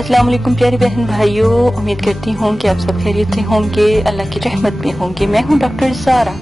السلام علیکم پیاری بہن بھائیو، امید کرتی ہوں کہ آپ سب خیریت سے ہوں گے۔ اللہ کی رحمت میں ہوں گے۔ میں ہوں ڈاکٹر سارا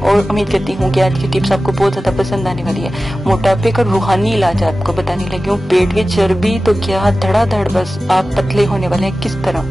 اور امید کرتی ہوں کہ آج کی ٹپس آپ کو بہت زیادہ پسند آنے والی ہے۔ موٹاپے کا روحانی علاج آپ کو بتانے لگی ہوں۔ پیٹ کی چربی تو کیا دھڑا دھڑ، بس آپ پتلے ہونے والے ہیں۔ کس طرح؟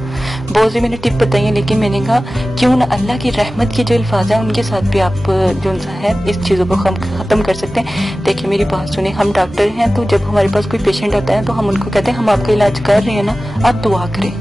بہت سے میں نے ٹپ بتائی ہیں لیکن میں نے کہا، کیوں نہ اللہ کی رحمت کی جو الفاظ ہیں، ان کے ساتھ بھی آپ جو ہے اس چیزوں کو ختم کر سکتے ہیں۔ دیکھیں، میری بات سنیں، ہم ڈاکٹر ہیں، تو جب ہمارے پاس کوئی پیشنٹ آتا ہے، تو ہم ان کو کہتے ہیں، ہم آپ کا علاج کر رہے ہیں نا، آپ دعا کریں۔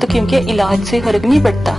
تو کیونکہ علاج سے فرق نہیں پڑتا،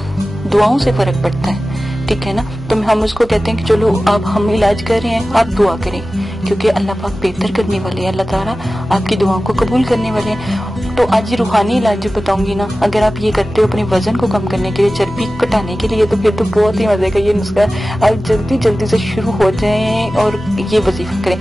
دعاؤں سے فرق پڑتا ہے۔ ٹھیک ہے نا؟ تو ہم اس کو کہتے ہیں کہ چلو اب ہم علاج کر رہے ہیں، آپ دعا کریں۔ کیونکہ اللہ پاک بہتر کرنے والے ہیں، اللہ تعالیٰ آپ کی دعاؤں کو قبول کرنے والے ہیں۔ تو آج یہ روحانی علاج جو بتاؤں گی نا، اگر آپ یہ کرتے ہو اپنے وزن کو کم کرنے کے لیے، چربی کٹانے کے لیے، تو پھر تو بہت ہی مزے کا یہ نسخہ آپ جلدی جلدی سے شروع ہو جائیں اور یہ وظیفہ کریں۔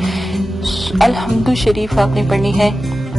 الحمد شریف آپ نے پڑھنی ہے،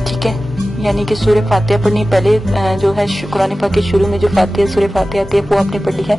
ٹھیک ہے؟ یعنی کہ سورہ فاتحہ پڑھنی پہلے جو ہے قرآن پاک کے شروع میں جو فاتحہ، سورہ فاتحہ آتی ہے، وہ آپ نے پڑھی ہے۔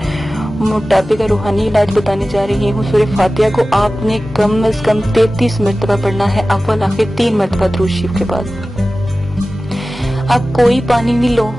موٹاپے کا روحانی علاج بتانے جا رہی ہوں سورہ فاتحہ کو آپ نے کم از کم تینتیس مرتبہ پڑھنا ہے۔ اول آخر تین مرتبہ دروش شیف کے بعد۔ آپ کوئی پانی نہیں لو،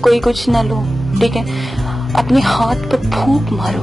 کوئی کچھ نہ لو، ٹھیک ہے؟ اپنے ہاتھ پر پھوک مارو۔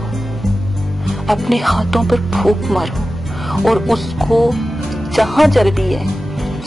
اپنے ہاتھوں پر پھوک مارو۔ اور اس کو جہاں چربی ہے،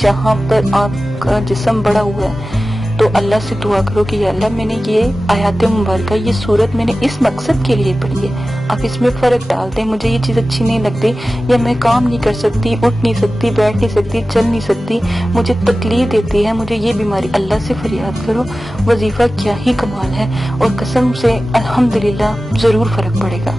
جہاں پر آپ کا جسم بڑا ہوا ہے تو اللہ سے دعا کرو کہ یا اللہ میں نے یہ آیات مبارکہ، یہ صورت میں نے اس مقصد کے لیے پڑھی ہے۔ آپ اس میں فرق ڈال دیں، مجھے یہ چیز اچھی نہیں لگتی، یا میں کام نہیں کر سکتی، اٹھ نہیں سکتی، بیٹھ نہیں سکتی، چل نہیں سکتی، مجھے تکلیف دیتی ہے، مجھے یہ بیماری اللہ سے فریاد کرو۔ وظیفہ کیا ہی کمال ہے، اور قسم سے الحمدللہ ضرور فرق پڑے گا۔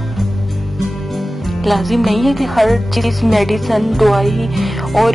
لازم نہیں ہے کہ ہر چیز میڈیسن دوائی اور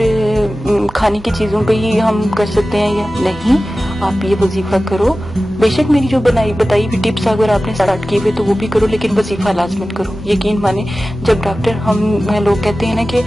کھانے کی چیزوں پہ ہی ہم کر سکتے ہیں یا نہیں۔ آپ یہ وظیفہ کرو۔ بے شک میری جو بنائی بتائی ہوئی ٹپس اگر آپ نے سٹارٹ کی ہوئے تو وہ بھی کرو، لیکن وظیفہ لازمت کرو۔ یقین مانے، جب ڈاکٹر ہم لوگ کہتے ہیں نا کہ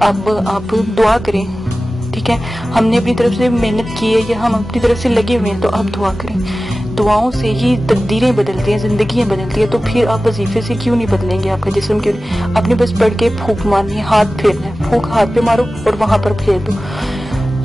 اب آپ دعا کریں، ٹھیک ہے؟ ہم نے اپنی طرف سے محنت کی ہے یا ہم اپنی طرف سے لگے ہوئے ہیں تو آپ دعا کریں۔ دعاؤں سے ہی تقدیریں بدلتی ہیں، زندگیاں بدلتی ہیں، تو پھر آپ وظیفے سے کیوں نہیں بدلیں گے؟ آپ کا جسم کیوں نہیں آپ نے بس پڑھ کے پھوک مارنی ہے، ہاتھ پھیرنا ہے۔ پھوک ہاتھ پہ مارو اور وہاں پر پھیر دو۔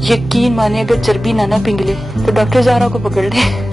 یقین مانے اگر چربی نہ نہ پنگلے تو ڈاکٹر زارا کو پکڑ لے۔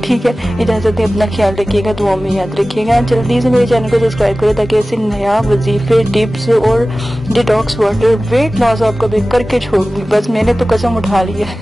ٹھیک ہے، اجازت اپنا خیال رکھیے گا، دعاؤں میں یاد رکھیے گا۔ جلدی سے میرے چینل کو سبسکرائب کرے تاکہ ایسے نیا وظیفے، ٹپس اور ڈیٹاکس واٹر ویٹ لاس آپ کا کر کے چھوڑ دی بس میں نے تو قسم اٹھا لی ہے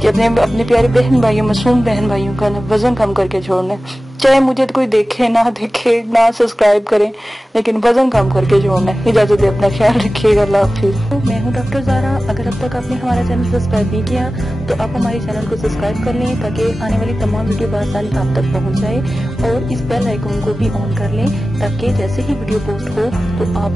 کہ اپنے اپنے پیارے بہن بھائیوں، معصوم بہن بھائیوں کا وزن کم کر کے چھوڑنا ہے۔ چاہے مجھے کوئی دیکھے، نہ دیکھے، نہ سبسکرائب کرے، لیکن وزن کم کر کے جوڑنا ہے، اجازت اپنا خیال رکھیے۔ گا اللہ حافظ۔ میں ہوں ڈاکٹر زارا۔ اگر اب تک آپ نے ہمارا چینل سبسکرائب نہیں کیا، تو آپ ہمارے چینل کو سبسکرائب کر لیں تاکہ آنے والی تمام ویڈیو بآسانی آپ تک پہنچ جائے اور اس بیل آئیکن کو بھی آن کر لیں تاکہ جیسے ہی ویڈیو پوسٹ ہو تو آپ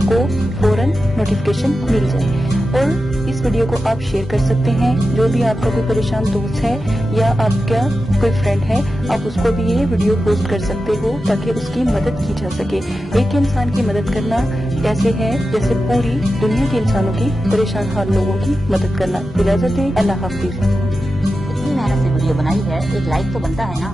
کو فوراً نوٹیفکیشن مل جائے۔ اور اس ویڈیو کو آپ شیئر کر سکتے ہیں جو بھی آپ کا کوئی پریشان دوست ہے یا آپ کا کوئی فرینڈ ہے آپ اس کو بھی یہ ویڈیو پوسٹ کر سکتے ہو تاکہ اس کی مدد کی جا سکے ایک انسان کی مدد کرنا ایسے ہے جیسے پوری دنیا کے انسانوں کی پریشان حال لوگوں کی مدد کرنا اجازت ہے اللہ حافظ اتنی محنت سے ویڈیو بنائی ہے ایک لائک تو بنتا ہے نا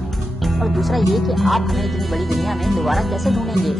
اور دوسرا یہ کہ آپ ہمیں اتنی بڑی دنیا میں دوبارہ کیسے ڈھونڈیں گے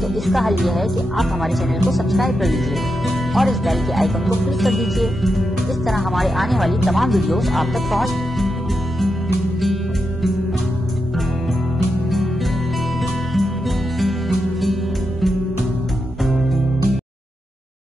تو اس کا حل یہ ہے کہ آپ ہمارے چینل کو سبسکرائب کر لیجیے کے آئیکن کو کلک کر دیجیے اس طرح ہمارے آنے والی تمام ویڈیوز آپ تک پہنچ